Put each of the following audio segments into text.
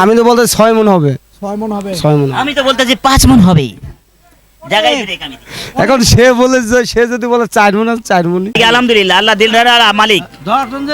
আমি তো বলতে ছয় মন হবে। ছয় মন হবে। ছয় মন আমি তো বলতেছি পাঁচ মন হবেই এখন সে বলে সে যদি বলে চার মন চার মনই। আলহামদুলিল্লাহ আল্লাহ দিলদার আর মালিক।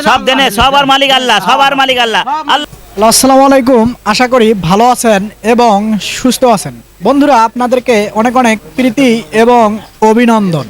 সব দেনে সবার মালিক আল্লাহ সবার মালিক আল্লাহ। আল্লাহ আসসালামু আলাইকুম। আশা করি ভালো আছেন এবং সুস্থ আছেন। বন্ধুরা আপনাদেরকে অনেক অনেক প্রীতি এবং অভিনন্দন।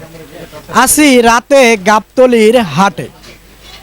আসি রাতে গাবতলির হাটে।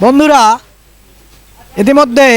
বন্ধুরা ইতিমধ্যে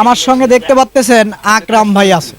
আমার সঙ্গে দেখতে পাচ্তেছেন আকরাম ভাই আছে।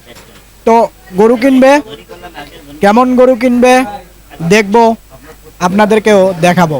তো গরু কিনবে কেমন গরু কিনবে দেখব আপনাদেরকেও দেখাবো।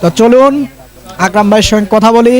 তো চলুন আকরাম ভাইয়ের সঙ্গে কথা বলি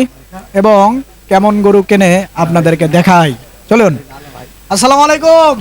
এবং কেমন গরু কেনে আপনাদেরকে দেখাই। চলুন। আসসালামু আলাইকুম।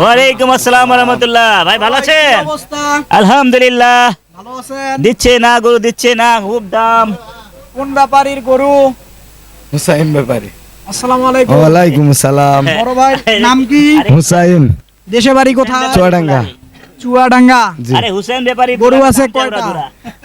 ওয়ালাইকুম আসসালাম রহমতুল্লাহ ভাই ভালো আছেন? আলহামদুলিল্লাহ। ভালো আছেন? দিচ্ছে না গরু দিচ্ছে না খুব দাম। কোন ব্যাপারীর গরু? হুসাইন ব্যাপারে। আসসালামু আলাইকুম। ওয়ালাইকুম সালাম বড় ভাই নাম কি? হুসাইন। দেশে বাড়ি কোথায়? চুয়াডাঙ্গা। চুয়াডাঙ্গা। আরে হুসেন ব্যাপারী গরু আছে কয়টা?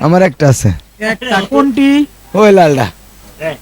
আমার একটা আছে। একটা কোনটি? ওই লালটা হ্যাঁ,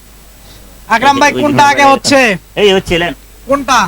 আকরাম ভাই কোনটা আগে হচ্ছে? এই হচ্ছিলেন কোনটা?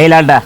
এই লালটা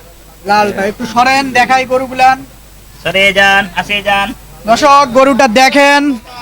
লালটা একটু সরেন দেখাই গরুগুলান। সরে যান আসে যান। দর্শক গরুটা দেখেন। হয়ে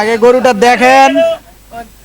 আগে গরুটা দেখেন।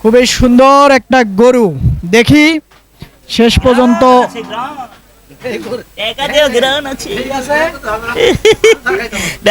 খুবই সুন্দর একটা গরু। দেখি শেষ পর্যন্ত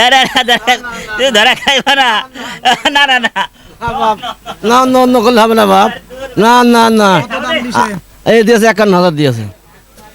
না, ধরা খাইবা না। না না না। না অন্য অন্য করলে হবে না বাপ। না না না? এই দিয়েছে একান্ন হাজার দিয়েছে।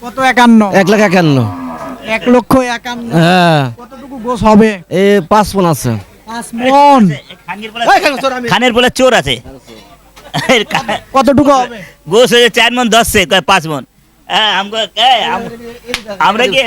কত একান্ন? এক লাখ একান্ন। এক লক্ষ একান্ন। হ্যাঁ। কতটুকু গোস হবে? এই পাঁচ মন আছে। মন খানের বলে- খানের চোর আছে। কতটুকু হবে? গোস হয়েছে চার মন দশ সে কয় পাঁচ মন। আমরা কি?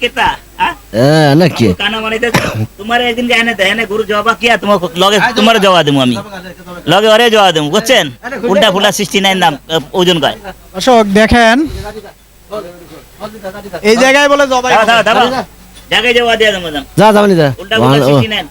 কেতা, মানিতে তোমার একদিন দেয় গরু জবা কিয়া তোমার লগে তোমার জবা দেবো আমি। লগে ওরে জবা দেবো বুঝছেন? উল্টা ফুল্টা সিক্সটি নাইন দাম আহ, ওজন কয়। দেখেন। এই জায়গায় বলে জবাই। জায়গায় জবা দিয়ে দেবো দাম যা যাবেনি যা। নাইন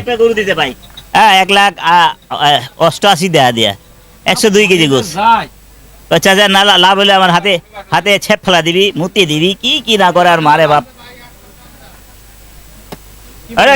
একটা গরু দিতে পাই। হ্যাঁ এক লাখ অষ্টআশি দেয়া দিয়া। একশো দুই কেজি গোস। আচ্ছা আচ্ছা না লাভ হলে আমার হাতে হাতে ছেপ ফেলা দিবি মুতি দিবি কি কি না করে মারে বাপ। আরে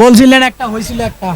বলছিলেন একটা হয়েছিল একটা।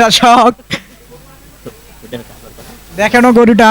দর্শক দেখেন গরুটা।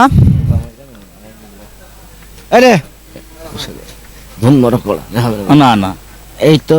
আরে ধন্যবাদ পড়া না হবে না। না না এই তো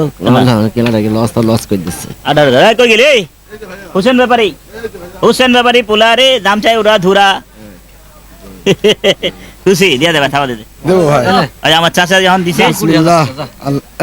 কেনাটা লস তো লস করে দিচ্ছে। আডার ধরা কই গেলি? হুসেন ব্যাপারী হুসেন ব্যাপারী পোলারে দাম চাই ওরা ধুরা। খুশি দিয়া দেবে থাবা দিতে দেবো ভাই। আজ আমার চাচা যখন দিছে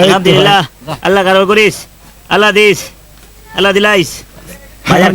আলহামদুলিল্লাহ। আল্লাহ কারও করিস আল্লাহ দিস আল্লাহ দিলাইস। বাজার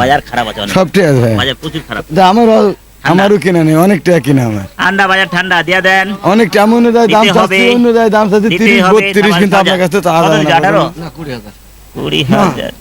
বাজার খারাপ আছে সব ঠিক আছে বাজার প্রচুর খারাপ। আমারও আমারও কিনা নেই অনেক টাকা কিনা আমার। ঠান্ডা বাজার ঠান্ডা দিয়া দেন। অনেকটা টাকা অনুযায়ী দাম অন্য চাচ্ছি অনুযায়ী দাম চাচ্ছি তিরিশ বত্রিশ কিন্তু আপনার কাছে তো আঠারো? না কুড়ি হাজার। কুড়ি হাজার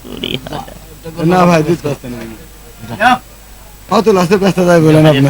না ভাই দিতে অত লসে ব্যস্ত বলেন আপনি।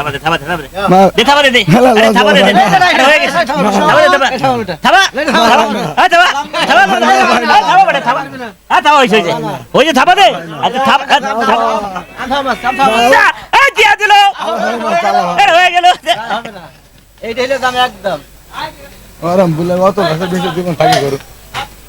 আরাম বলে অত বেশি জীবন থাকে করো।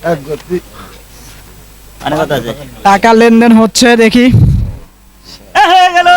এক গতি। টাকা লেনদেন হচ্ছে দেখি। হয়ে গেল।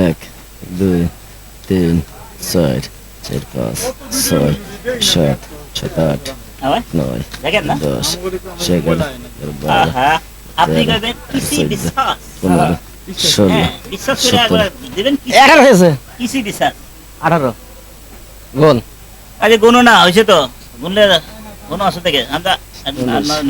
এক দুই তিন চার চার পাঁচ ছয় সাত সাত আট নয় দশ এগারো বারো পনেরো ষোলো সতেরো। হয়েছে। আঠারো। গোল আরে গুনো না হয়েছে তো। গুনলে গুনো আছে থেকে। আমরা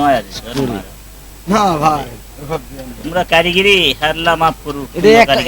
নয় আছে না ভাই। তোমরা কারিগরি হারলা মাফ করু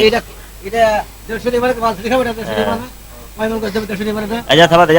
এটা। এটা এটা দেড়শো নিয়ে মানে মাছ দেখাবো না দেড়শো নিয়ে মানে মাইমন করে দেবে দেড়শো নিয়ে মানে আচ্ছা থাবা দে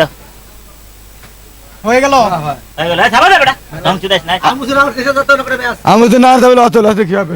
হয়ে গেল হয়ে গেল, থাবা দে বেটা ঢং চুদাইস না থাম। আমি তো না তাহলে অত লসে কি হবে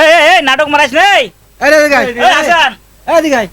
এই এই এই নাটক মারাইস নাই আরে গাই এই দিগাই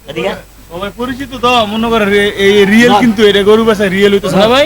পরিচিত তো মনে করে এই রিয়েল কিন্তু এটা গরু বেচা রিয়েল হইতো না ভাই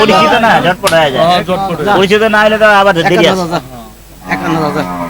পরিচিত না ঝটপট হয়ে যায় হ্যাঁ, হয়ে। পরিচিত না হলে তো আবার দেরি আছে এদার দর্শক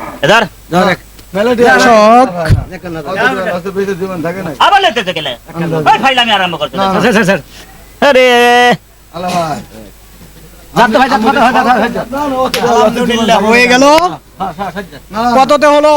আচ্ছা, বেঁচে জীবন থাকে না আবার লেতে গেলে। ওই ফাইলামি আরম্ভ করতে না, না। আরে। আলা ভাই হয়ে গেল। কততে হলো?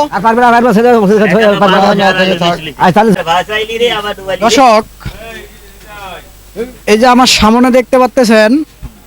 ভাষাইলি রে আবার দর্শক এই যে আমার সামনে দেখতে পাচ্তেছেন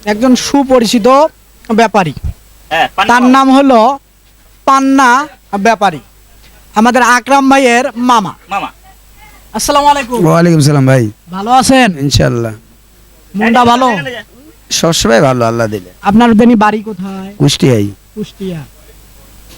একজন সুপরিচিত ব্যাপারী। হ্যাঁ, তার নাম হলো পান্না ব্যাপারী। আমাদের আকরাম ভাইয়ের মামা। মামা। আসসালামু আলাইকুম। ওয়ালাইকুম সালাম ভাই। ভালো আছেন? ইনশাল্লাহ মনটা ভালো? সবসময় ভালো আল্লাহ দিলে। আপনার দেনি বাড়ি কোথায়? কুষ্টিয়াই। কুষ্টিয়া।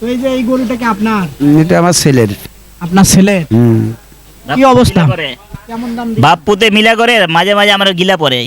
তো এই যে এই গরুটা কি আপনার? এটা আমার ছেলের। আপনার ছেলে হুম। কি অবস্থা? করে। কেমন দাম বাপ পুতে মিলা করে মাঝে মাঝে আমার গিলা পরে।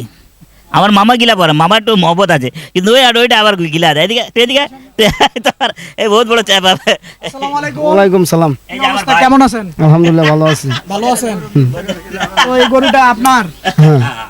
আমার মামা গিলা পরে মামার একটু মহব্বত আছে। কিন্তু ওই আর ওইটা আবার গিলা দেয়। এদিকে এদিকে। তোমার এই বহুত বড় চাপ। আসসালামু ওয়ালাইকুম সালাম। কেমন আছেন আলহামদুলিল্লাহ ভালো আছি। ভালো আছেন? এই গরুটা আপনার?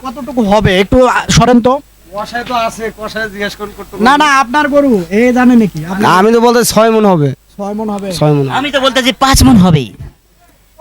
কতটুকু হবে? একটু সরেন তো। কষায় তো আছে কষায় জিজ্ঞেস করুন করতে না না আপনার গরু এ জানে নাকি? আমি তো বলতে ছয় মন হবে। ছয় মন হবে। ছয় মন আমি তো বলতেছি পাঁচ মন হবেই।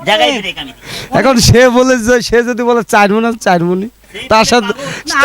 এখন। সে বলে যে সে যদি বলে চার মন আছে চার মনই তার সাথে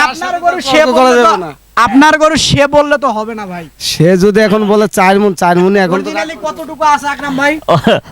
আপনার গরু সে করা বললে তো- যাবে না। আপনার গরু সে বললে তো হবে না ভাই। সে যদি এখন বলে চার মন চার মনে এখন অরিজিনালি কতটুকু আছে আকরাম ভাই?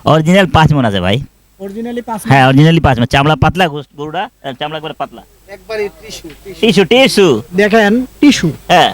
অরিজিনাল পাঁচ মন আছে ভাই। অরিজিনালি পাঁচ হ্যাঁ অরিজিনালি পাঁচ মন। চামড়া পাতলা গরুটা চামড়া করে পাতলা। একবারে টিস্যু টিস্যু টিস্যু দেখেন টিস্যু হ্যাঁ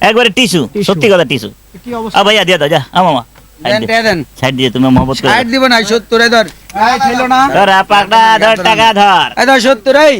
একবারে টিস্যু সত্যি কথা টিস্যু কি অবস্থা? ভাইয়া দিয়ে দাও যা আ মামা সাইড দিয়ে। তুমি মহব্বত করে দিব না সত্তর এই ধর। ভাই ছিল না? ধর পাকড়া ধর টাকা ধর। এই ধর সত্তর এই।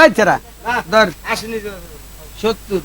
এই ছেড়া ধর। সত্তর।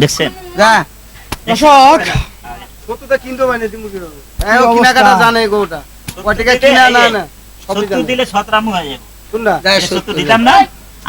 দেখছেন? যা। দর্শক। সত্তরটা কিনতে পারিনি তুমি কি হবে কি অবস্থা? কেনাকাটা জানে গোটা কটিকা কিনা না না সবই সত্তর জানে। দিলে সতরামু হয়ে যাবে। শুনলা? সত্তর দিতাম না?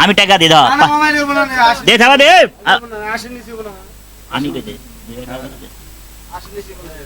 আমি টাকা দিয়ে দাও। দে থাকা দে। আমি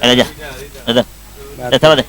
আরে যা দাদা দে।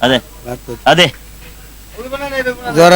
আদে আদে জোর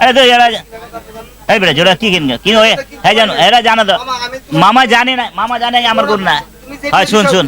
আরে। দে জোড়া এই বেটা জোড়া কি কিনবে? কি হয়? হ্যাঁ জানো এরা জানো তো। মামা জানে না মামা জানে আমার গরু না হয় শুন শুন।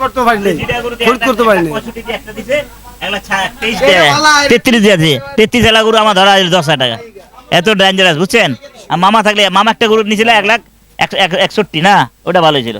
করতে পারিনি। করতে পারিনি তেত্রিশ দিয়েছে তেত্রিশ এলা গরু আমার ধরা দশ হাজার টাকা। এত ডেঞ্জারাস বুঝছেন? আর মামা থাকলে মামা একটা গরু নিয়েছিল এক লাখ একশো- একষট্টি না? ওটা ভালো ছিল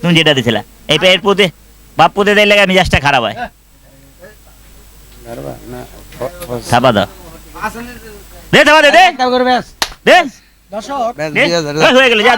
তুমি যেটা দিয়েছিলা এই এর পোতে বাপ পোতে দিলে মিজাজটা খারাপ হয়। থাপা দাও। দে থাপা দে দে। দে। হয়ে গেল যা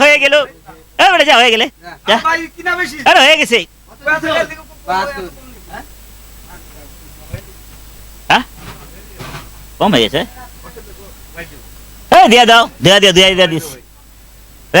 হয়ে গেল। যা হয়ে গেলে। যা। আরে হয়ে গেছে। হ্যাঁ কম হয়ে গেছে? এই দিয়া দাও দিয়া দিয়া দিয়া দিয়া দিস। দে।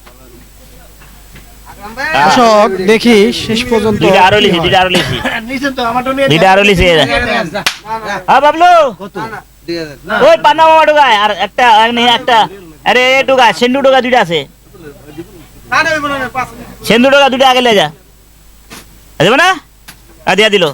দর্শক দেখি শেষ পর্যন্ত আরও কি লিছি আরও নিছেন তো আমারটা নিয়ে দুইটা আরও লিছি হ্যাঁ বাবলু ওই পান্না মামা ঢুকায় আর একটা আর নেই একটা আরে এ ঢুকা সেন্দু ঢুকা দুইটা আছে। সেন্দু ঢুকা দুইটা আগে লে যা দেবে না আর দিয়া দিল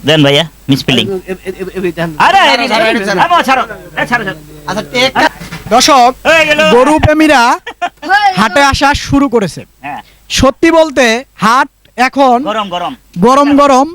দেন ভাইয়া মিস ফিলিং আরে ছাড়ো ছাড়ো ছাড়ো দর্শক গরু প্রেমীরা হাটে আসা শুরু করেছে। হ্যাঁ। সত্যি বলতে হাট এখন গরম গরম। গরম গরম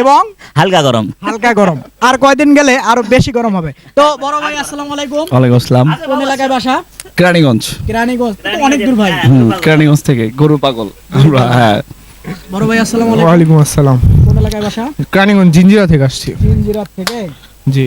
এবং হালকা গরম। হালকা গরম। আর কয়দিন গেলে আরও বেশি গরম হবে। তো বড় ভাই আসসালামু আলাইকুম। ওয়ালাইকুম আসসালাম। কোন এলাকায় বাসা? কেরানীগঞ্জ। কিরানীগঞ্জ। তো অনেক দূর ভাই। কেরানীগঞ্জ থেকে। গরু পাগল। আমরা হ্যাঁ। বড় ভাই আসসালামু আলাইকুম। ওয়ালাইকুম আসসালাম। কোন এলাকায় বাসা? ক্রানীগঞ্জ জিঞ্জিরা থেকে আসছি। জিঞ্জিরাত থেকে? জি।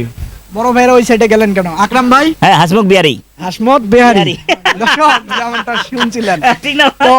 বড় ভাইয়ের ওই সাইডে গেলেন কেন? আকরাম ভাই? হ্যাঁ হাসমুখ বিহারি। হাসমত বিহারি। দর্শক যেমনটা শুনছিলেন। ঠিক না তো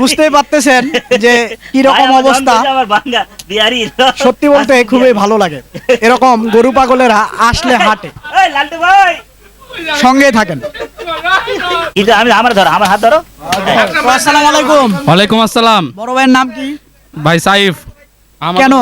বুঝতেই পারতেছেন যে কি রকম অবস্থা। বিহারি সত্যি বলতে খুবই ভালো লাগে। এরকম গরু পাগলেরা আসলে হাটে। লালটু ভাই। সঙ্গে থাকেন। কিন্তু আমি আমার ধরো আমার হাত ধরো। আসসালামু আলাইকুম। ওয়ালাইকুম আসসালাম। বড় ভাইয়ের নাম কি? ভাই সাইফ। কেন?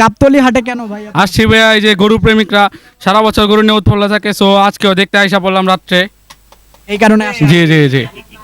গাবতলি হাটে কেন ভাই? আসছি ভাইয়া এই যে গরু প্রেমিকরা সারা বছর গরু নিয়ে উৎফুল্ল থাকে সো আজকেও দেখতে আইসা বললাম রাত্রে। এই কারণে জি জি জি।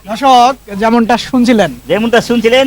দর্শক যেমনটা শুনছিলেন যেমনটা শুনছিলেন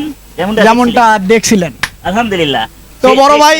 যেমনটা দেখছিলেন। আলহামদুলিল্লাহ। তো বড় ভাই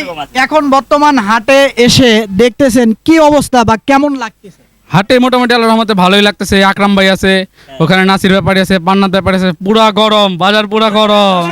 এখন বর্তমান হাটে এসে দেখতেছেন কি অবস্থা বা কেমন লাগতেছে? হাটে মোটামুটি আল্লাহর রহমতে ভালোই লাগতেছে। আকরাম ভাই আছে ওখানে নাসির ব্যাপারী আছে পান্নার ব্যাপারী আছে পুরা গরম বাজার পুরা গরম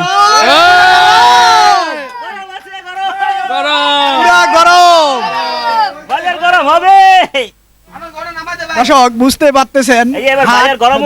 বাজার গরম হবে। দর্শক বুঝতে পারতেছেন? এবার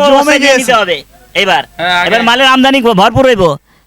জমে হবে। হ্যাঁ, এবার মালের আমদানি ভরপুর হইব।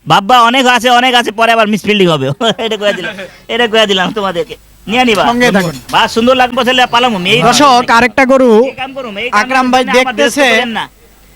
বাব্বা অনেক আছে অনেক আছে পরে আবার মিসফিল্ডিং হবে। এটা কয়ে দিলাম। এটা কয়ে দিলাম তোমাদেরকে। নিয়ে নিবা। সঙ্গে থাকুন। বা সুন্দর লাগবে পালামু। এই দর্শক আরেকটা গরু এই কাম করুম, এই কাম আকরাম ভাই দেখতেছে না।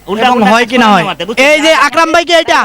উল্টা হয় কি না হয়। এই যে আকরাম ভাই কি এটা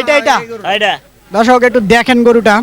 এটা এটা এইটা। দর্শক একটু দেখেন গরুটা।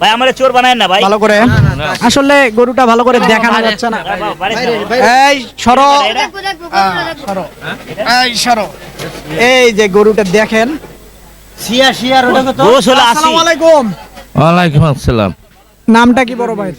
ভাই আমার চোর বানায় না ভাই। ভালো করে। আসলে গরুটা ভালো করে দেখানো যাচ্ছে না। এই সরো। সরো। এই সরো। এই যে গরুটা দেখেন। গোস হলো আশি। আসসালামু আলাইকুম। ওয়ালাইকুম আসসালাম। নামটা কি বড় ভাই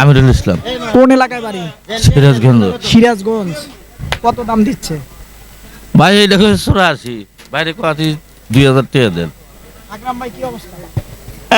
আমিরুল ইসলাম। কোন এলাকায় বাড়ি? সিরাজগঞ্জ। সিরাজগঞ্জ। কত দাম দিচ্ছে? ভাই এই দেখো চুরাশি। বাইরে কোয়াতি দুই হাজার টাকা দেন।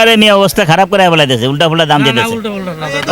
আরে মেয়ে অবস্থা খারাপ করে বলাইতেছে উল্টা ফুল্টা দাম দিতেছে।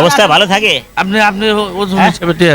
অবস্থা ভালো থাকে? আপনি আপনি ওজন হ্যাঁ?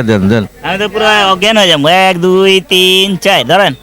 দেন দেন। আমি তো পুরো অজ্ঞান হয়ে যাব। এক দুই তিন চার ধরেন।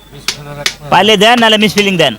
পাইলে দেন নাহলে মিস ফিলিং দেন।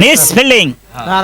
মিস ফিল্ডিং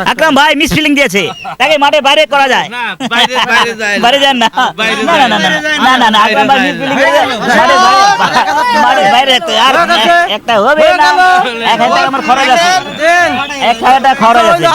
আকরাম ভাই মিস ফিলিং দিয়েছে। তাকে মাঠে বাইরে করা যায়। না, বাইরে- বাইরে যায় না। বাইরে যান না। না না না না। না আকরাম ভাই মিস মাঠে বাইরে মাঠে বাইরে একটা আর একটা হবে না। এক হাজার আমার খরচ আছে। এক হাজার টাকা খরচ আছে।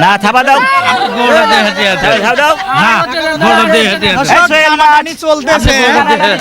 না থাবা দাও। গরুটা দিয়ে হেঁটে আছে। থাবা দাও না, গরুটা দিয়ে হেঁটে আছে। সোহেল মাছ। চলতেছে।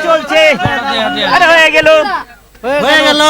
চলছে। আরে হয়ে গেল। হয়ে গেল।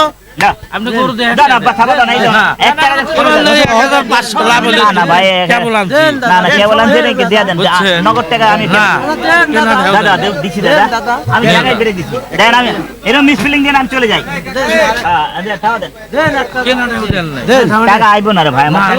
আপনি গরু দিয়ে না হেঁটে না আছে। বা থাবা দাও না এই দাও। না। এক টাকা দিয়ে গরু চলে দিয়ে যাবে। এক হাজার পাঁচশো লাভ হলে। না না ভাই কেবল আনছি। না না কেবল আনছে নাকি দিয়ে দেন। নগদ টাকা আমি না, কেনা দেও দাদা। দেন। দাদা আমি জায়গায় বেড়ে দিচ্ছি। দেন আমি এরকম মিসফিলিং দিয়ে আমি চলে যাই। হ্যাঁ, আচ্ছা। টাকা। আইবো না রে ভাই আমার হ্যাঁ।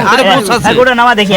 হ্যাঁ, দেখি।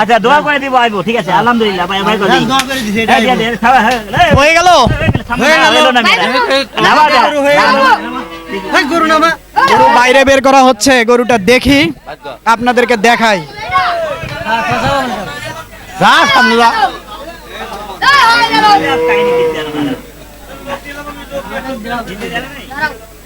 আচ্ছা দোয়া করে দিব আইবো ঠিক আছে আলহামদুলিল্লাহ ভাই ভাই হ্যাঁ, হ্যাঁ, এই, হয়ে গেল হয়ে গেল। গরু নামা। গরু বাইরে বের করা হচ্ছে গরুটা দেখি। আপনাদেরকে দেখাই।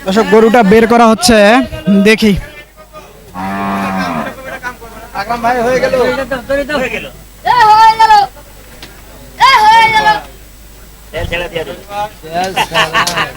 দর্শক গরুটা বের করা হচ্ছে দেখি। হয়ে গেল। তেল ছেড়ে দিয়ে দে।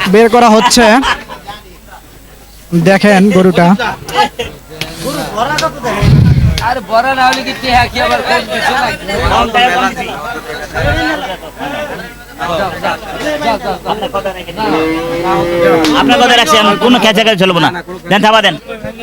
বের করা হচ্ছে। দেখেন গরুটা। আপনার কথা রাখছি আমি কোনো খেঁচা খেঁচা চলবো না। দেন থাবা দেন।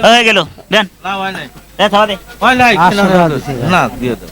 হয়ে গেল। দেন। থাবা দে। হয় দেও। না, দিয়ে দেন।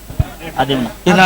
না।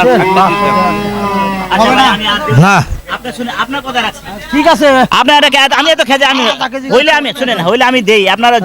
আচ্ছা। আমি আর দেব না। না। আপনার শুনে আপনার কথা রাখছি। ঠিক আছে। আপনার এটা কে- আমি এত খেজা আমি হইলে আমি শুনেন হইলে আমি দেই। আপনারা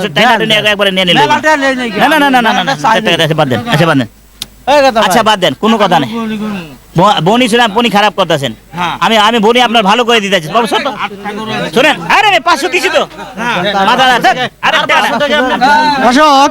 একবারে নিয়ে নিলেন। না না না না না না না আচ্ছা, আচ্ছা, বাদ দেন আচ্ছা বাদ দেন। আচ্ছা বাদ দেন কোনো কথা নেই। বনি শুনে বনি খারাপ করতেছেন। হ্যাঁ। আমি আমি বনি আপনার ভালো করে দিতেছি বাবু শোন। আরে আমি পাঁচশো দিছি তো। মাথা আরে দেন না। দর্শক।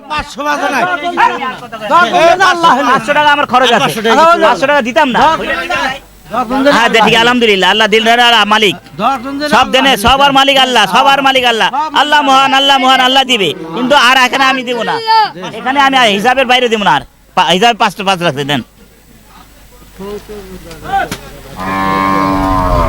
পাঁচশো টাকা আমার খরচ আছে। পাঁচশো টাকা দিতাম না। হ্যাঁ ঠিক আলহামদুলিল্লাহ আল্লাহ দিল মালিক। সব দেনে সবার মালিক আল্লাহ সবার মালিক আল্লাহ। আল্লাহ মহান আল্লাহ মহান আল্লাহ দিবে। কিন্তু আর এখানে আমি দিব না। এখানে আমি হিসাবের বাইরে দিব না আর। হিসাবে পাঁচটা পাঁচ রাখতে দেন।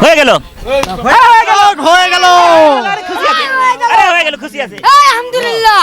হয়ে গেল। হয়ে গেল আরে হয়ে গেল খুশি আছে। আলহামদুলিল্লাহ।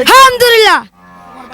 আলহামদুলিল্লাহ।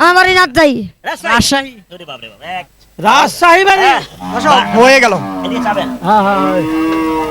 আমার ইনাত যাই রাজশাহী। ওরে বাপরে বাপ, এক, রাজশাহী বাড়ি? হ্যাঁ, হয়ে গেল। এদিকে যাবেন।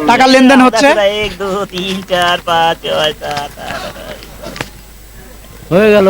টাকা লেনদেন হচ্ছে? এক দু তিন চার পাঁচ ছয় সাত আট হয়ে গেল।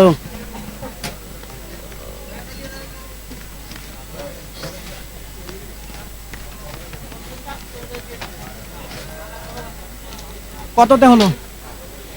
কততে হলো?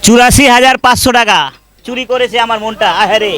চুরাশি হাজার পাঁচশো টাকা। চুরি করেছে আমার মনটা আহারে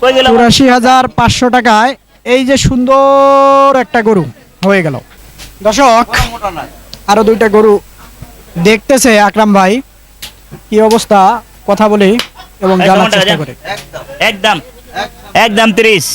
কই গেল? চুরাশি হাজার পাঁচশো টাকায় এই যে সুন্দর একটা গরু হয়ে গেল। দর্শক আরও দুইটা গরু দেখতেছে আকরাম ভাই। কি অবস্থা? কথা বলি এবং জানার চেষ্টা? করে। একদম। একদম তিরিশ।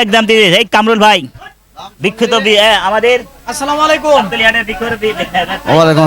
একদম তিরিশ। এই কামরুল ভাই। বিখ্যাত আমাদের আসসালামু আলাইকুম। গাবতলীহাটের বিখ্যাত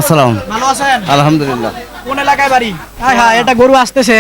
আসসালাম। ভালো আছেন? আলহামদুলিল্লাহ। কোন এলাকায় বাড়ি? হ্যাঁ হ্যাঁ এটা গরু আসতেছে।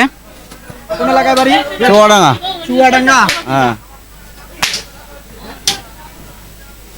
কোন এলাকায় বাড়ি? চুয়াডাঙ্গা। চুয়াডাঙ্গা? হ্যাঁ।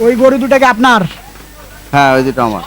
ওই গরু দুটাকে আপনার? হ্যাঁ ওই দুটো আমার।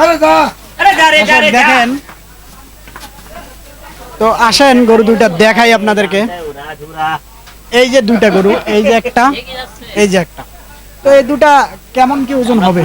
আরে যা। রে, যা রে, যা। দেখেন। তো আসেন গরু দুইটা দেখাই আপনাদেরকে। এই যে দুইটা গরু এই যে একটা এই যে একটা। তো এই দুটা কেমন কি ওজন হবে?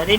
আরে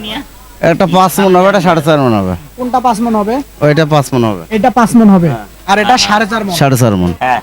একটা পাঁচ মন হবে এটা সাড়ে চার মন হবে। কোনটা পাঁচ মন হবে? ওইটা পাঁচ মন হবে। এটা পাঁচ মন হবে। আর এটা সাড়ে চার মন। সাড়ে চার মন। হ্যাঁ।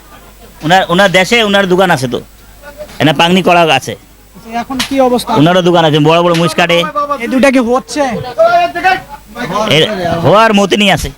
উনার উনার দেশে উনার দোকান আছে তো। এনে পাগনি করা আছে। এখন কি অবস্থা? উনারও দোকান আছে বড় বড় মুচ কাটে। এই দুটা কি হচ্ছে? হওয়ার মতনই আছে।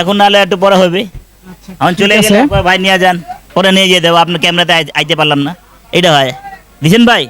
এখন নাহলে একটু পরে হবে। এখন চলে গেলে ভাই নিয়ে যান। পরে নিয়ে যেতে হবে আপনার ক্যামেরাতে আই- আইতে পারলাম না। এটা হয়। দিছেন ভাই?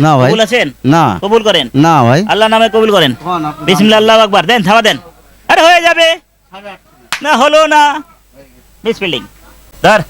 না ভাই। কবুল আছেন? না। কবুল করেন? না ভাই। আল্লাহ নামে কবুল করেন। বিসমিল্লাহ আল্লাহ আকবার। দেন থাবা দেন। আরে হয়ে যাবে। না হলো না। মিসফিল্ডিং ধর।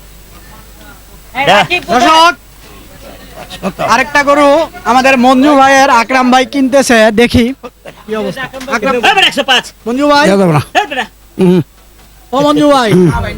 আরেকটা গরু আমাদের মঞ্জু ভাইয়ের আকরাম ভাই কিনতেছে দেখি। কি অবস্থা? আকরাম একশো পাঁচ। মঞ্জু ভাই? এই ও মঞ্জু ভাই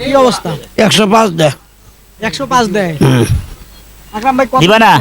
কি অবস্থা? একশো পাঁচ দে। একশো পাঁচ দেয়। আকরাম ভাই কত দিবা না?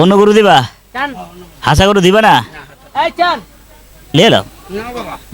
অন্য গরু দিবা? চান। হাসা গরু দিবা না? এই চান। লিয়ে নাও।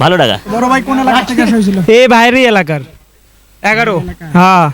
ভালো টাকা। বড় ভাই কোন এলাকা থেকে হয়েছিল? এই বাইরেই এলাকার। এগারো। হ্যাঁ।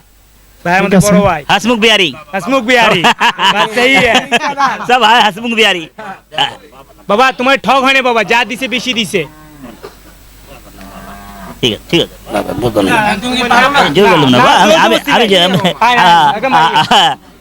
ভাই আমাদের বড় ভাই। হাসমুখ বিহারি। হাসমুখ বিহারি। বাত সহি সব হাসমুখ বিহারি। বাবা তোমার ঠক হয় না বাবা? যা দিছে বেশি দিছে। ঠিক আছে ঠিক আছে আমি জোর করলাম না বা, আমি আমি আমি যে- আমি- হ্যাঁ, আ- একদম আ-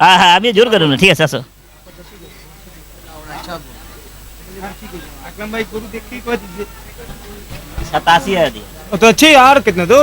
আ- আ- আমি জোর করলাম না ঠিক আছে আসো अकरम भाई गुरु देख के कोई दिसे সাতাশি হাজার দিয়ে तो अच्छे यार कितना दो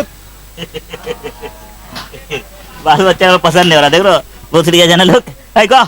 बाल बच्चा को पसंद नहीं हो रहा देख लो भोसड़ी का जाना लोग ऐ को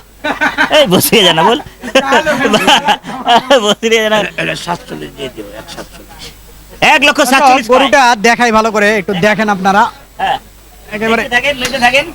ए भोसड़ी का जाना बोल भोसड़ी का जाना এক লক্ষ সাতচল্লিশ গরুটা দেখাই ভালো করে একটু দেখেন আপনারা। হ্যাঁ। একেবারে থাকেন থাকেন।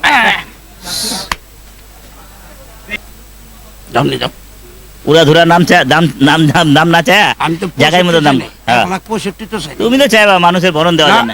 পুরা ধুরা নাম চা দাম নাম দাম দাম না চায় আমি তো জায়গায় মতো দাম। হ্যাঁ। পঁয়ষট্টি তো চাই তুমি তো চাইবা মানুষের ভরণ দেওয়ার জন্য।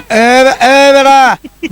এবেরা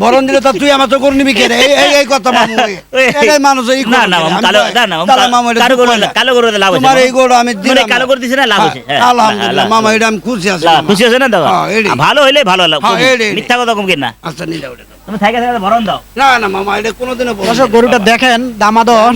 বরণ দিলে তো তুই আমার তো করে নিবি কে রে? এই এই কথা মামু এই। মানুষ এই না করে না কালো না না মামু, মামু এটা কালো কইলা। কালো গরু লাভ আছে তোমার এই গরু আমি দিলাম কালো করে দিছে না লাভ হ্যাঁ, আছে। হ্যাঁ, আলহামদুলিল্লাহ মামা এটা আমি খুশি আছি খুশি আছে না দাদা হ্যাঁ, ভালো হইলে ভালো লাভ হ্যাঁ, এটাই, মিথ্যা কথা কম কিনা আচ্ছা নিলে ওটা দাও। তুমি থাকে থাকে ভরণ দাও। না না মামা এটা কোনোদিনও বলব দর্শক না। গরুটা দেখেন দামাদর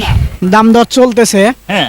দাম দর চলতেছে। হ্যাঁ।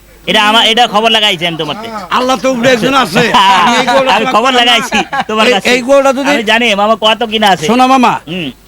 এটা আমার এটা খবর লাগাইছি আমি তোমার। আল্লাহ তো উপরে একজন আছে। আমি এই গরুটা আমি খবর লাগাইছি তোমার কাছে। এই গরুটা যদি আমি জানি মামা কত কিনা আছে। শোনো মামা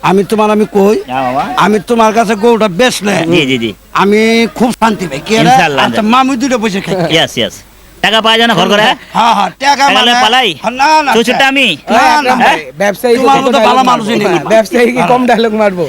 আমি তোমার আমি কই হ্যাঁ আমি তোমার কাছে গরুটা বেচলে জি জি জি। আমি খুব শান্তি পাই। কি। আচ্ছা মামু দুটো পয়সা খাই। ইয়েস ইয়াস টাকা পাওয়া যায় না ঘর ঘরে হ্যাঁ? হ্যাঁ পালাই? চুচুটা আমি? ব্যবসায়ী কি কম ডায়লগ মারবো?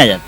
হাজার।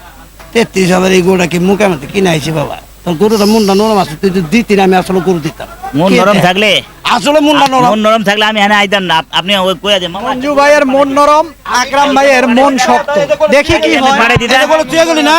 এই গোড়া কি মুখে মতো কিনাইছে বাবা। গরুটা মনটা নরম আছে দিতি আমি আসলে গরু দিতাম। মন নরম থাকলে? আসলে মুন্ডা নরম। মন নরম থাকলে আমি হ্যাঁ আইতাম না আপনি কইয়া দেন মঞ্জু ভাইয়ের মন নরম আকরাম ভাইয়ের মন শক্ত। দেখি কি হয়। মারে তুই গেলি না?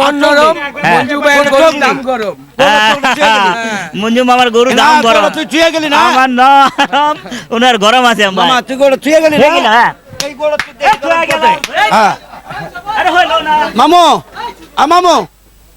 মন নরম মঞ্জু ভাইয়ের দাম গরম। মঞ্জু মামার গরু দাম তুই তুই গেলি না? আমার নরম। ওনার গরম আছে মামা তুই গোড়া তুই গেলি না? হ্যাঁ। এই গোড়া তুই এই তো হয়ে গেল। এই, হ্যাঁ। আরে হইল না। মামু। আ মামু।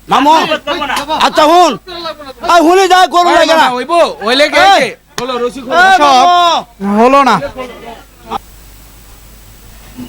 মামু করব না। আচ্ছা হুন। আই হুনি যা করু লাগে না। হইবো ওইলে হলো রসি সব। হলো না।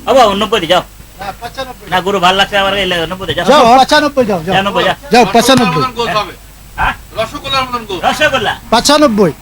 বাবা নব্বই যাও। না গুরু ভালো লাগছে আবার এলে নব্বই যাও। যাও। যাও যাও যাও। নব্বই যাও। যাও পঁচানব্বই। হ্যাঁ? রসগোল্লা। পঁচানব্বই।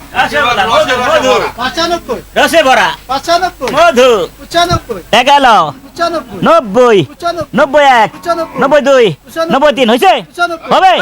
মধু মধু। পঁচানব্বই। রসে ভরা পঁচানব্বই। মধু। পঁচানব্বই। এগারো পঁচানব্বই। নব্বই। নব্বই এক। নব্বই দুই। নব্বই তিন। হয়েছে পঁচানব্বই। হবে?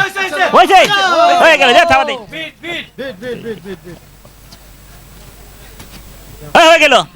হয়েছে হয়ে গেল হয়ে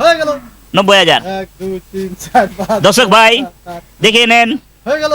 হয়ে গেল। নব্বই হাজার। এক দুই তিন চার পাঁচ দর্শক ভাই দেখে নেন। হয়ে গেল।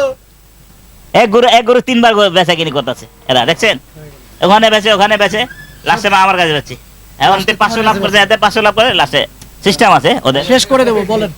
এক গরু এক গরু তিনবার বেচা কিনি করতেছে। এরা দেখছেন? ওখানে বেচে ওখানে বেচে লাস্টে মা আমার কাছে বেচছি এখন পাঁচশো লাভ করছে এতে পাঁচশো লাভ করে লাস্টে সিস্টেম আছে ওদের। শেষ করে দেবো বলেন।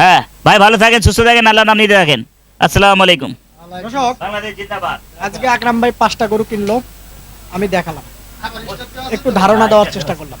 হ্যাঁ ভাই ভালো থাকেন সুস্থ থাকেন আল্লাহ নাম নিতে থাকেন আসসালামু আলাইকুম। দর্শক বাংলাদেশ জিন্দাবাদ। আজকে আকরাম ভাই পাঁচটা গরু কিনলো আমি দেখালাম। একটু ধারণা দেওয়ার চেষ্টা করলাম।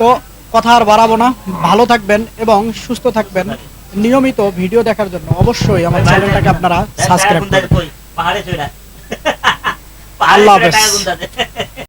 তো কথা আর বাড়াবো না ভালো থাকবেন এবং সুস্থ থাকবেন। নিয়মিত ভিডিও দেখার জন্য অবশ্যই আমার চ্যানেলটাকে আপনারা সাবস্ক্রাইব করুন আল্লাহ হাফেজ।